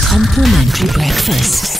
Complimentary breakfast.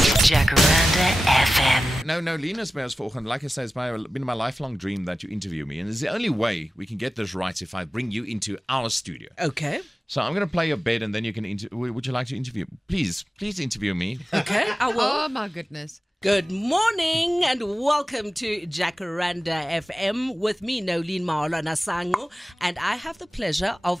Jacaranda FM. No, no, Lena's by us vanoggend. Like I say, it's my, been my lifelong dream that you interview me. And it's the only way we can get this right if I bring you into our studio. Okay. So I'm going to play your bed and then you can. Inter- would you like to interview? Please, please interview me. Okay. I will. Oh my goodness. Good morning and welcome to Jacaranda FM with me, Noeleen Maholwana-Sangqu. And I have the pleasure of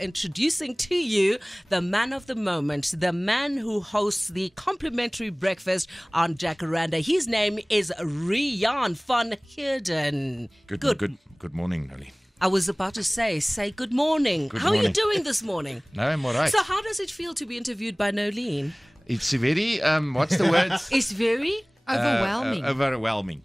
introducing to you the man of the moment, the man who hosts the complimentary breakfast on Jacaranda. His name is Rian van Heerden. Good, good, good, good morning, Nolly. I was about to say, say good morning. Good how are you doing this morning? No, I'm all right. So, how does it feel to be interviewed by Noeleen? it's very, um, what's the word? It's very Overwhelming. Uh, uh, overwhelming.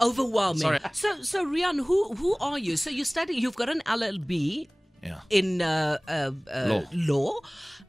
overwhelming. Sorry. So, so Rian, who who are you? So you study. You've got an LLB Yeah. in uh, uh, uh, Law. law.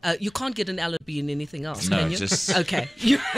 Uh, you can't get an LLB in anything else, No, can you? just- okay. You,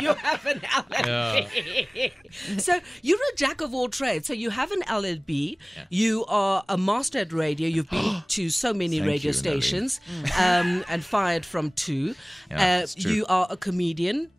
you have an LLB. so you're a jack of all trades. So you have an LLB. Yeah. You are a master at radio. You've been to so many Thank radio you, stations um, and fired from two. Yeah, uh, it's true. you are a comedian.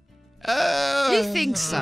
You think so?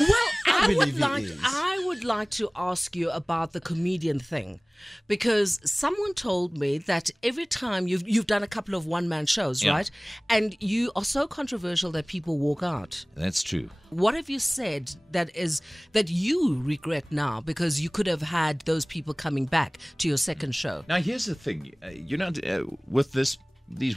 Well, I, would like. I would like to ask you about the comedian thing, because someone told me that every time you've you've done a couple of one man shows, Yeah. right, and you are so controversial that people walk out. That's true. What have you said that is that you regret now because you could have had those people coming back to your second show? Now, here's the thing. Uh, you know, uh, with this these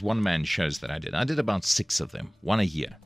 one man shows that I did, I did about six of them, one a year.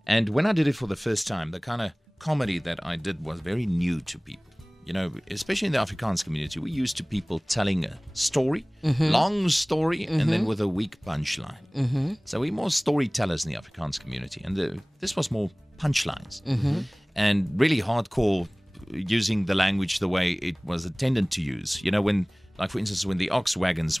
And when I did it for the first time, the kind of comedy that I did was very new to people. You know, especially in the Afrikaans community, we're used to people telling a story, mm-hmm. long story, and then mm-hmm. with a weak punchline. Mm-hmm. So we're more storytellers in the Afrikaans community, and the, this was more punchlines mm-hmm. and really hardcore using the language the way it was intended to use. You know, when, like for instance, when the ox wagons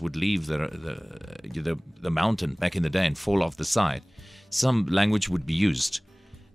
would leave the the the, the mountain back in the day and fall off the side, some language would be used.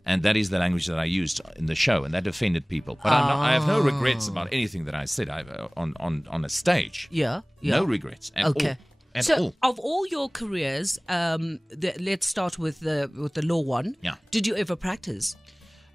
And that is the language that I used in the show, and that offended people. But I'm not, I have no regrets about anything that I said I, uh, on on on a stage. Yeah, yeah. No regrets at Okay. all. At so, all. of all your careers, um, the, let's start with the with the law one. Yeah. Did you ever practice?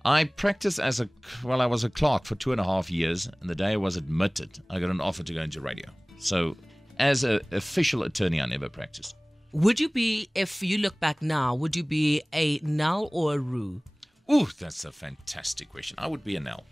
I practiced as a well, I was a clerk for two and a half years, and the day I was admitted, I got an offer to go into radio. So, as an official attorney, I never practiced. Would you be, if you look back now, would you be a null or a rue? Ooh, that's a fantastic question. I would be an L.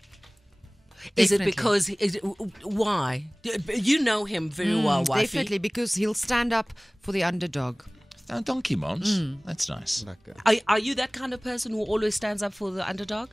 Is it because, is it, why? You know him very hmm, well, wifey. Definitely, because he'll stand up for the underdog. Uh, donkey Mons. That's nice. Are, are you that kind of person who always stands up for the underdog?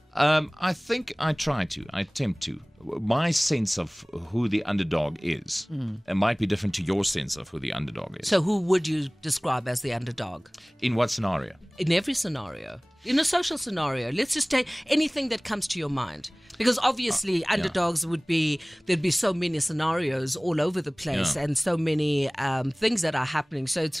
Um, I think I try to. I attempt to. My sense of who the underdog is it might be different to your sense of who the underdog is. So who would you describe as the underdog? In what scenario? In every scenario. In a social scenario. Let's just take anything that comes to your mind. Because obviously, underdogs would be, there'd be so many scenarios all over the place Yeah. and so many um, things that are happening. So it's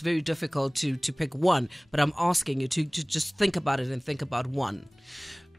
very difficult to, to pick one. But I'm asking you to, to just think about it and think about one.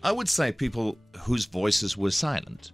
I would say people whose voices were silent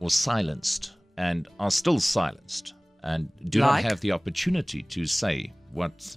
or silenced and are still silenced and do Like? not have the opportunity to say what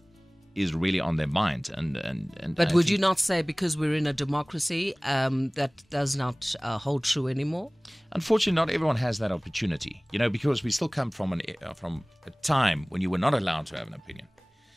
is really on their mind. And, and, and But I would you not say because we're in a democracy um, that does not uh, hold true anymore? Unfortunately, not everyone has that opportunity. You know, because we still come from an uh, from a time when you were not allowed to have an opinion.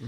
Uh,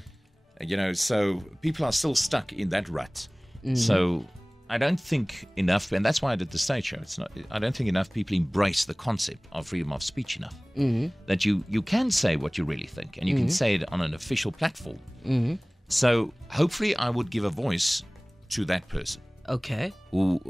you know, so people are still stuck in that rut. So I don't think enough, and that's why I did the stage show. It's not. I don't think enough people embrace the concept of freedom of speech enough. Mm-hmm. That you you can say what you really think, and you can mm-hmm. say it on an official platform. Mm-hmm. So hopefully, I would give a voice to that person Okay. who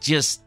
just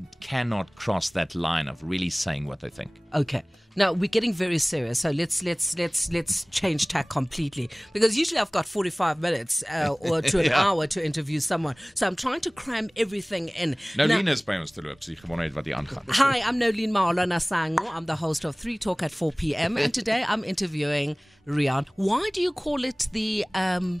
cannot cross that line of really saying what they think. Okay. Now we're getting very serious, so let's let's let's let's change tack completely because usually I've got forty-five minutes uh, or to an Ja. hour to interview someone, so I'm trying to cram everything in. Nou, Now- Lena is by ons te loop, sy gewoon uit wat die aangaan. Hi, I'm Noeleen Maholwana-Sangqu. I'm the host of Three Talk at 4 p.m. And today I'm interviewing Rian. Why do you call it the, um,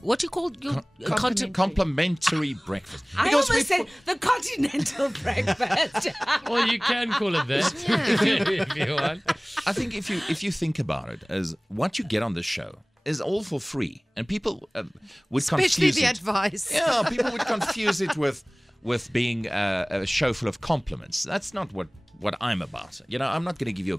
what do you call your uh, conti- Complimentary breakfast. I Because we almost said the continental breakfast. Well, you can call it that if you want. I think if you if you think about it as what you get on this show is all for free, and people uh, would Especially confuse the it. advice. Yeah, people would confuse it with with being uh, a show full of compliments. That's not what what I'm about. You know, I'm not going to give you a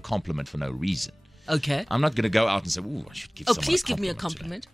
compliment for no reason. Okay. I'm not going to go out and say, "Ooh, I should give." Oh, please give me a today." compliment.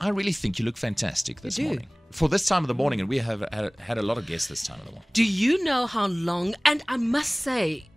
I really think you look fantastic this do. morning for this time of the mm. morning, and we have had, had a lot of guests this time of the morning. Do you know how long? And I must say,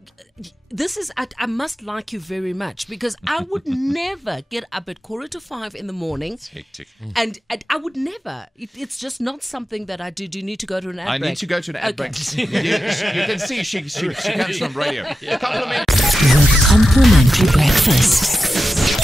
this is, I, I must like you very much because I would never get up at quarter to five in the morning. Hectic. Mm. And, and I would never. It, it's just not something that I do. Do you need to go to an ad I break? need to go to an ad Okay. break. you, you can see she, she, she comes from radio. Compliment. The complimentary breakfast.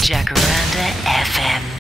Jacaranda FM.